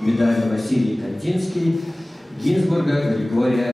медали Василий Кандинский, Гинзбурга Григория